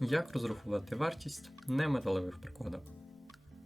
Як розрахувати вартість неметалевих прикладок?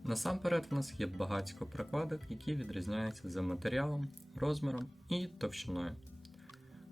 Насамперед, в нас є багатько прикладок, які відрізняються за матеріалом, розміром і товщиною.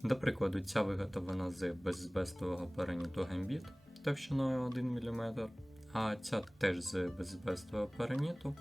До прикладу, ця виготовлена з беззбестового переніту гамбіт товщиною 1 мм, а ця теж з беззбестового переніту,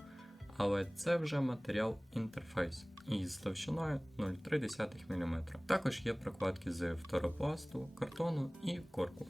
але це вже матеріал інтерфейс із товщиною 0,3 мм. Також є прокладки з фторопласту, картону і корку.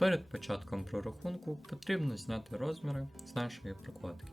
Перед початком прорахунку потрібно зняти розміри з нашої прокладки.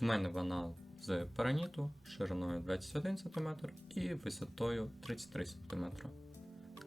В мене вона з параніту шириною 21 см і висотою 33 см.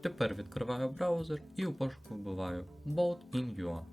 Тепер відкриваю браузер і у пошуку вбиваю Bolt in UA.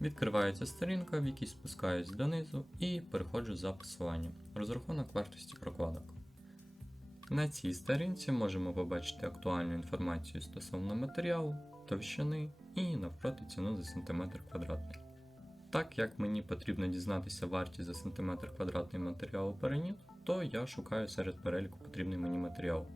Відкривається сторінка, в якій спускаюсь донизу і переходжу за посиланням розрахунок вартості прокладок. На цій сторінці можемо побачити актуальну інформацію стосовно матеріалу, товщини і навпроти ціну за сантиметр квадратний. Так як мені потрібно дізнатися вартість за сантиметр квадратний матеріалу переніт, то я шукаю серед переліку потрібний мені матеріал.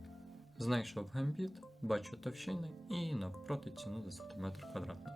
Знайшов гамбіт, бачу товщини і навпроти ціну за сантиметр квадратний.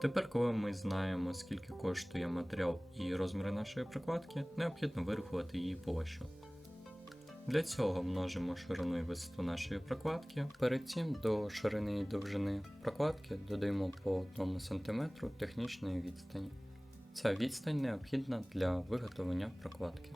Тепер, коли ми знаємо, скільки коштує матеріал і розміри нашої прикладки, необхідно вирахувати її площу. Для цього множимо ширину і висоту нашої прокладки. Перед цим до ширини і довжини прокладки додаємо по 1 см технічної відстані. Ця відстань необхідна для виготовлення прокладки.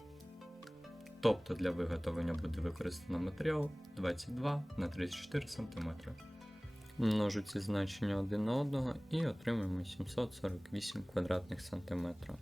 Тобто для виготовлення буде використано матеріал 22 на 34 см. Множу ці значення один на одного і отримуємо 748 квадратних сантиметра.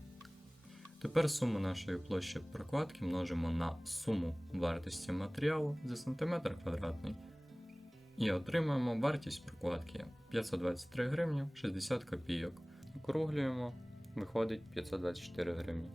Тепер суму нашої площі прокладки множимо на суму вартості матеріалу за сантиметр квадратний. І отримаємо вартість прокладки 523 гривні 60 копійок. Округлюємо, виходить 524 гривні.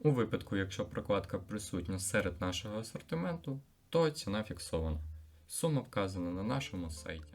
У випадку, якщо прокладка присутня серед нашого асортименту, то ціна фіксована. Сума вказана на нашому сайті.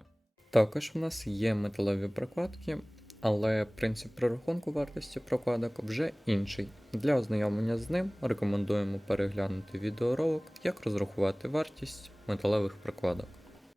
Також у нас є металеві прокладки, але принцип прорахунку вартості прокладок вже інший. Для ознайомлення з ним рекомендуємо переглянути відеоролик, як розрахувати вартість металевих прокладок.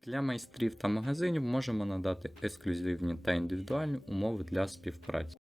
Для майстрів та магазинів можемо надати ексклюзивні та індивідуальні умови для співпраці.